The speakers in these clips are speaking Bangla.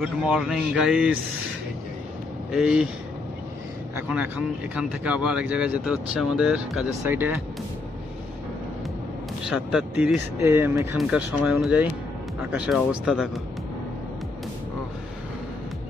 গুড মর্নিং গাইস এই এখন এখন এখান থেকে আবার এক জায়গায় যেতে হচ্ছে আমাদের কাজের সাইডে সাতটা তিরিশ এম এখানকার সময় অনুযায়ী আকাশের অবস্থা দেখো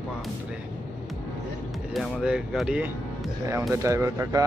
বাপরে এই যে আমাদের গাড়ি আমাদের ড্রাইভার কাকা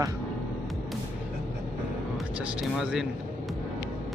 জাস্ট ইমাজিন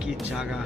কি জায়গা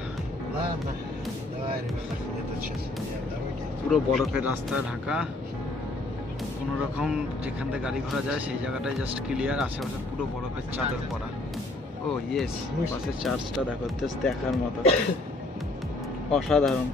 পুরো বরফের রাস্তা ঢাকা। কোনো রকম যেখান থেকে গাড়ি ঘোড়া যায় সেই জায়গাটাই জাস্ট ক্লিয়ার আশেপাশে পুরো বরফের চাদর পরা। ও ইয়েস বাসের চার্জটা দেখো জাস্ট দেখার মতো। অসাধারণ।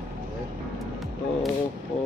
ও ও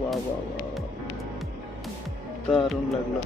বা বাহ দারুণ লাগল।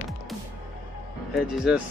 হ্যাঁ জিজাস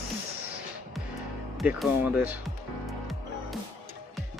দেখো আমাদের।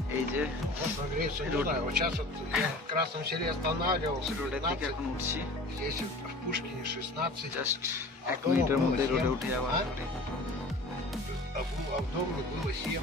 Эйди. Вот, греется, не знаю, вот сейчас вот я в Красном селе останавливался, 15, здесь в Пушкине 16, а дома было 7, а, а, а в а доме было 7.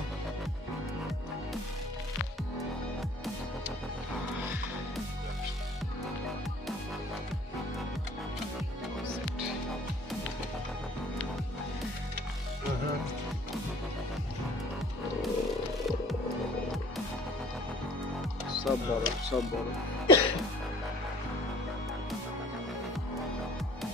সব বড় সব বড়।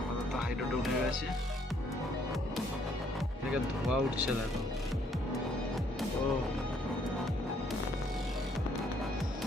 আপাতত হাইড্রোটা উঠে গেছে। থেকে ধোয়া উঠছে দেখো। ও।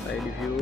সাইড ভিউ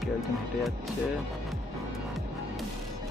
কেউ একজন হেঁটে যাচ্ছে।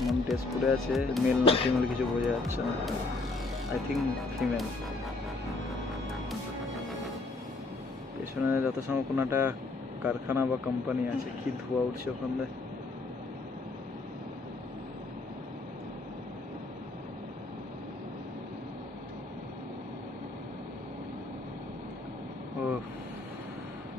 মন টেস্ট করে আছে। মেল না ফিমেল কিছু বোঝা যাচ্ছে না। আই থিঙ্ক ফিমেল পেছনে যত সময় কোনো একটা কারখানা বা কোম্পানি আছে, কি ধোয়া উঠছে ওখান থেকে ও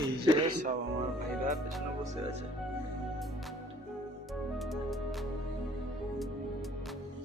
এই যে সব আমার ভাইরা পেছনে বসে আছে।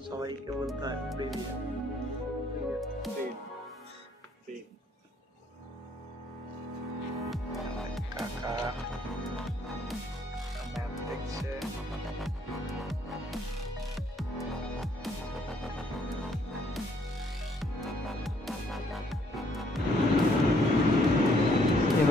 সবাইকে বলতে হয়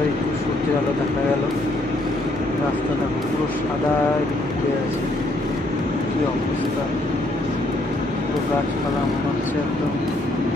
একটু সূর্যের আলো দেখা গেল। রাস্তাটা পুরো সাদা ঘুরে আছে। কি অবস্থা? পুরো গাছপালা মনে হচ্ছে একদম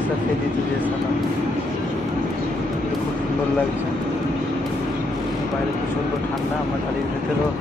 সাফেদিতে যে সাদা খুব সুন্দর লাগছে। বাইরে প্রচণ্ড ঠান্ডা, আমার গাড়ির ভেতরেও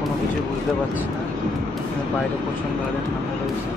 কোনো কিছু বুঝতে পারছি না। বাইরে প্রচণ্ড হারে ঠান্ডা রয়েছে।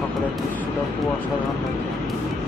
সকালের দৃশ্যটা খুব অসাধারণ লাগছে।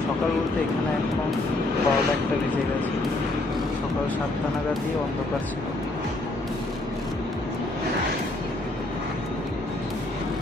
সকাল বলতে এখানে এখন বারোটা একটা বেজে গেছে। সকাল সাতটা নাগাদই অন্ধকার ছিল।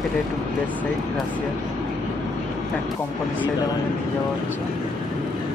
এটা একটু ভিলেজ সাইড রাশিয়ার। এক কোম্পানির সাইড আমাদের নিয়ে যাওয়া হচ্ছে।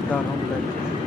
দারুণ লাগছে